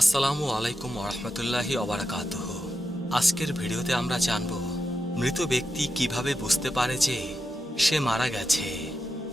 আসসালামু আলাইকুম রহমতুল্লাহি অবরাকাত আজকের ভিডিওতে আমরা জানব, মৃত ব্যক্তি কীভাবে বুঝতে পারে যে সে মারা গেছে।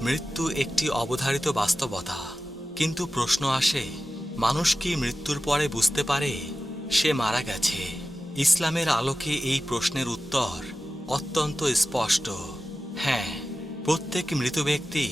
মৃত্যু একটি অবধারিত বাস্তবতা। কিন্তু প্রশ্ন আসে, মানুষ কি মৃত্যুর পরে বুঝতে পারে সে মারা গেছে? ইসলামের আলোকে এই প্রশ্নের উত্তর অত্যন্ত স্পষ্ট। হ্যাঁ প্রত্যেক মৃত ব্যক্তি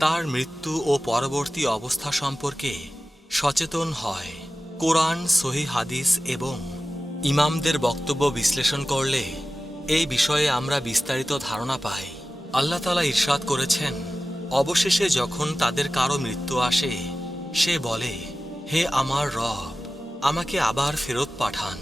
তার মৃত্যু ও পরবর্তী অবস্থা সম্পর্কে সচেতন হয়। কোরআন, সহি হাদিস এবং ইমামদের বক্তব্য বিশ্লেষণ করলে এই বিষয়ে আমরা বিস্তারিত ধারণা পাই। আল্লাহ তালা ইরশাদ করেছেন, অবশেষে যখন তাদের কারও মৃত্যু আসে, সে বলে, হে আমার রব, আমাকে আবার ফেরত পাঠান,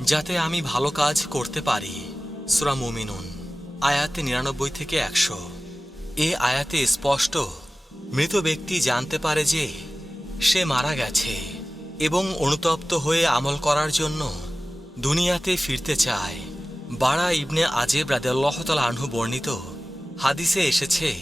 যাতে আমি ভালো কাজ করতে পারি। সুরা মুমিনুন, আয়াতে নিরানব্বই থেকে একশো। এ আয়াতে স্পষ্ট, মৃত ব্যক্তি জানতে পারে যে, সে মারা গেছে। এবং অনুতপ্ত হয়ে আমল করার জন্য দুনিয়াতে ফিরতে চায়। বাড়া ইবনে আজেব রাদেল্লাহতাল আনহু বর্ণিত হাদিসে এসেছে,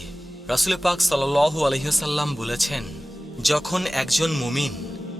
রাসুল পাক সাল্লাহ আলহিহাসাল্লাম বলেছেন, যখন একজন মুমিন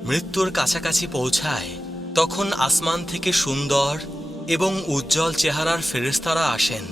মৃত্যুর কাছাকাছি পৌঁছায়, তখন আসমান থেকে সুন্দর এবং উজ্জ্বল চেহারার ফেরেশতারা আসেন।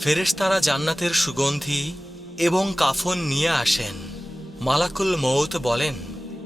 ফেরেশতারা জান্নাতের সুগন্ধি এবং কাফন নিয়ে আসেন। মালাকুল মৌত বলেন,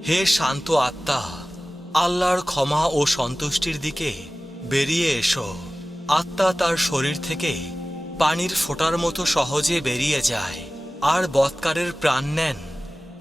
হে শান্ত আত্মা আল্লাহর ক্ষমা ও সন্তুষ্টির দিকে বেরিয়ে এসো। আত্মা তার শরীর থেকে পানির ফোঁটার মতো সহজে বেরিয়ে যায়। আর বৎকারের প্রাণ নেন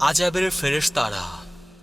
আজাবের ফেরেশতারা।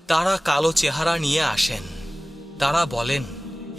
তারা কালো চেহারা নিয়ে আসেন। তারা বলেন,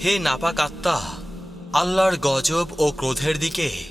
হে নাপাক আত্মা, আল্লাহর গজব ও ক্রোধের দিকে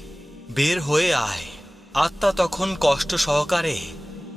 বের হয়ে আয়। আত্মা তখন কষ্ট সহকারে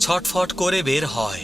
ছটফট করে বের হয়।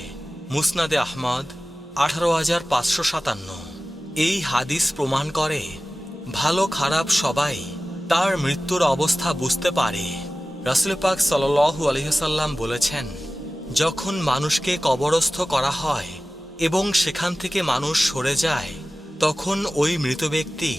মুসনাদে আহমদ আঠারো হাজার পাঁচশো সাতান্ন। এই হাদিস প্রমাণ করে ভালো খারাপ সবাই তার মৃত্যুর অবস্থা বুঝতে পারে। রাসুল পাক সাল্লু আলহিসাল্লাম বলেছেন, যখন মানুষকে কবরস্থ করা হয় এবং সেখান থেকে মানুষ সরে যায়, তখন ওই মৃত ব্যক্তি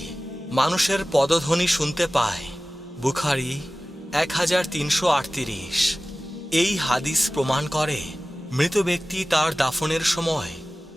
মানুষের পদধ্বনি শুনতে পায়। বুখারি এক হাজার তিনশো আটত্রিশ। এই হাদিস প্রমাণ করে মৃত ব্যক্তি তার দাফনের সময়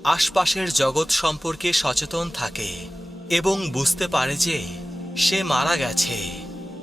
আশপাশের জগৎ সম্পর্কে সচেতন থাকে এবং বুঝতে পারে যে সে মারা গেছে।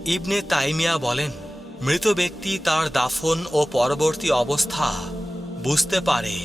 ইবনে তাইমিয়া বলেন, মৃত ব্যক্তি তার দাফন ও পরবর্তী অবস্থা বুঝতে পারে।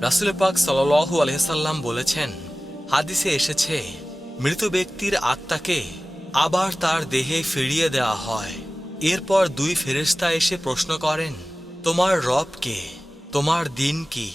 রাসুল পাক সাল্লু বলেছেন, হাদিসে এসেছে, মৃত ব্যক্তির আত্মাকে আবার তার দেহে ফিরিয়ে দেওয়া হয়। এরপর দুই ফেরেশতা এসে প্রশ্ন করেন, তোমার রব কে? তোমার দিন কি?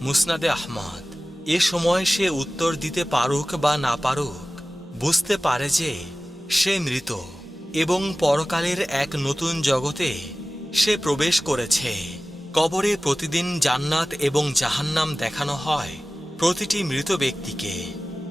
মুসনাদে আহমদ। এ সময় সে উত্তর দিতে পারুক বা না পারুক, বুঝতে পারে যে সে মৃত এবং পরকালের এক নতুন জগতে সে প্রবেশ করেছে। কবরে প্রতিদিন জান্নাত এবং জাহান্নাম দেখানো হয় প্রতিটি মৃত ব্যক্তিকে।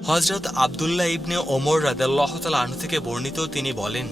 হজরত আবদুল্লাহ ইবনে ওমর রাদাল্লাহতাল আনু থেকে বর্ণিত তিনি বলেন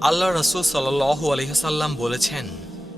আল্লাহ রসুল সাল্লাহ আলহিহাসাল্লাম বলেছেন,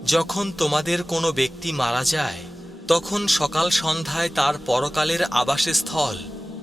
যখন তোমাদের কোনো ব্যক্তি মারা যায় তখন সকাল সন্ধ্যায় তার পরকালের আবাসস্থল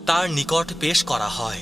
তার নিকট পেশ করা হয়।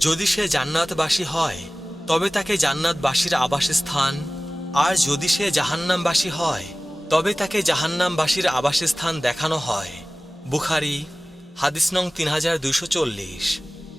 যদি সে জান্নাতবাসী হয়, তবে তাকে জান্নাতবাসীর আবাসস্থান। আর যদি সে জাহান্নামবাসী হয়, তবে তাকে জাহান্নামবাসীর আবাসস্থান দেখানো হয়। বুখারি, হাদিস নং তিন হাজার দুইশো চল্লিশ।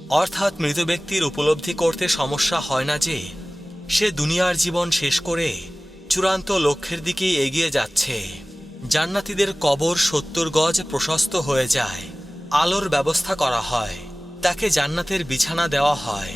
অর্থাৎ মৃত ব্যক্তির উপলব্ধি করতে সমস্যা হয় না যে, সে দুনিয়ার জীবন শেষ করে চূড়ান্ত লক্ষ্যের দিকেই এগিয়ে যাচ্ছে। জান্নাতীদের কবর সত্তর গজ প্রশস্ত হয়ে যায়। আলোর ব্যবস্থা করা হয়। তাকে জান্নাতের বিছানা দেওয়া হয়।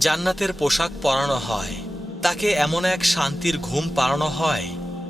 জান্নাতের পোশাক পরানো হয়। তাকে এমন এক শান্তির ঘুম পাড়ানো হয়।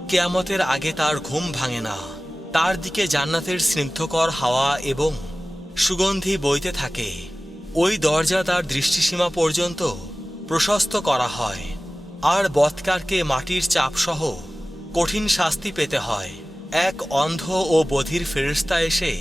কেয়ামতের আগে তার ঘুম ভাঙে না। তার দিকে জান্নাতের স্নিগ্ধকর হাওয়া এবং সুগন্ধি বইতে থাকে। ওই দরজা তার দৃষ্টিসীমা পর্যন্ত প্রশস্ত করা হয়। আর বৎকারকে মাটির চাপসহ কঠিন শাস্তি পেতে হয়। এক অন্ধ ও বধির ফেরিস্তা এসে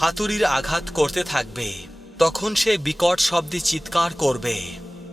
হাতুড়ির আঘাত করতে থাকবে। তখন সে বিকট শব্দে চিৎকার করবে।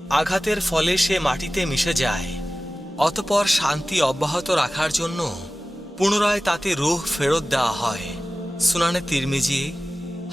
আঘাতের ফলে সে মাটিতে মিশে যায়। অতপর শান্তি অব্যাহত রাখার জন্য পুনরায় তাতে রুহ ফেরত দেওয়া হয়। সুনানে তিরমিজি,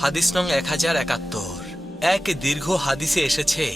হাদিস নং এক হাজার একাত্তর। এক দীর্ঘ হাদিসে এসেছে,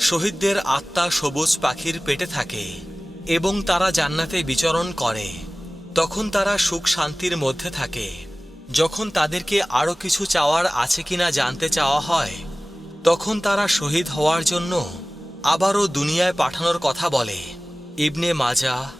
শহীদদের আত্মা সবুজ পাখির পেটে থাকে এবং তারা জান্নাতে বিচরণ করে। তখন তারা সুখ শান্তির মধ্যে থাকে। যখন তাদেরকে আরও কিছু চাওয়ার আছে কিনা জানতে চাওয়া হয়, তখন তারা শহীদ হওয়ার জন্য আবারও দুনিয়ায় পাঠানোর কথা বলে। ইবনে মাজা,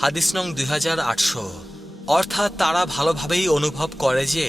হাদিস নং দুই হাজার আটশো। অর্থাৎ তারা ভালোভাবেই অনুভব করে যে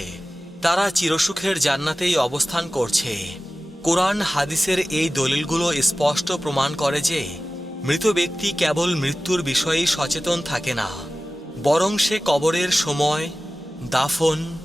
তারা চিরসুখের জান্নাতেই অবস্থান করছে। কোরআন হাদিসের এই দলিলগুলো স্পষ্ট প্রমাণ করে যে মৃত ব্যক্তি কেবল মৃত্যুর বিষয়েই সচেতন থাকে না। বরং সে কবরের সময়, দাফন,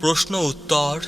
প্রশ্ন উত্তর,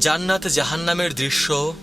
জান্নাত জাহান্নামের দৃশ্য,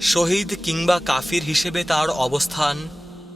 শহীদ কিংবা কাফির হিসেবে তার অবস্থান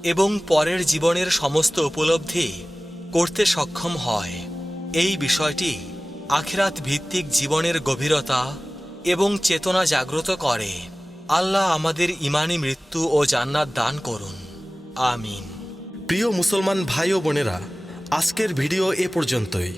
এবং পরের জীবনের সমস্ত উপলব্ধি করতে সক্ষম হয়। এই বিষয়টি আখিরাত ভিত্তিক জীবনের গভীরতা এবং চেতনা জাগ্রত করে। আল্লাহ আমাদের ইমানি মৃত্যু ও জান্নাত দান করুন। আমিন। প্রিয় মুসলমান ভাই ও বোনেরা আজকের ভিডিও এ পর্যন্তই।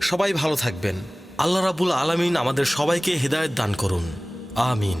সবাই ভালো থাকবেন। আল্লাহ রাবুল আলামিন আমাদের সবাইকে হৃদায়ত দান করুন। আমিন।